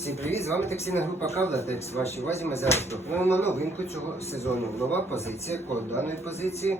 Всім привіт! З вами таксійна група Кавлатекс. Вашій увазі ми зараз пропонуємо новинку цього сезону. Нова позиція, код даної позиції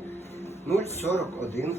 041.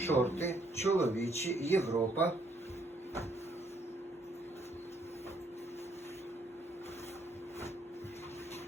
Шорти, чоловічі, Європа.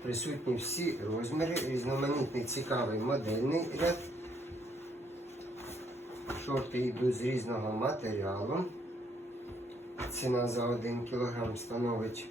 Присутні всі розміри, різноманітний цікавий модельний ряд. Шорти йдуть з різного матеріалу. Ціна за 1 кг становить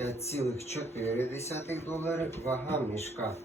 5,4 долари. Вага мішка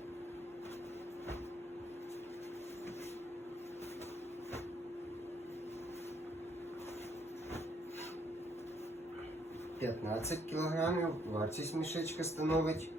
15 кг. Вартість мішечка становить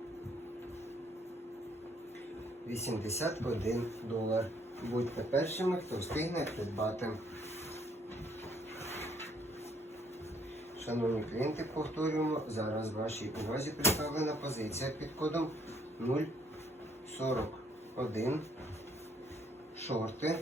81 долар. Будьте першими, хто встигне придбати. Шановні клієнти, повторюємо, зараз вашій увазі представлена позиція під кодом 041 шорти.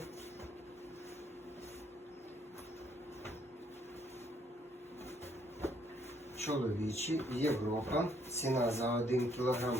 Чоловічі Європа. Ціна за 1 кг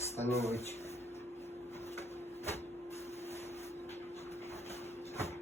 становить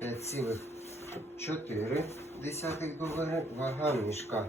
5,4 долари. Вага мішка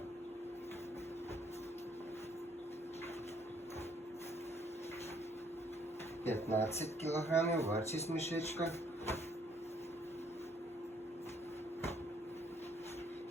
15 кілограмів, вартість мішечка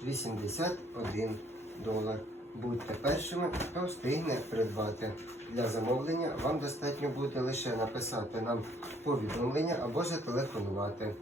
81 долар. Будьте першими, хто встигне придбати. Для замовлення вам достатньо буде лише написати нам повідомлення або зателефонувати.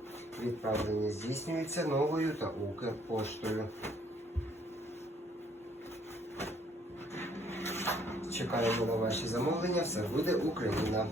Відправлення здійснюється новою та Укрпоштою. Чекаємо на ваші замовлення. Все буде Україна.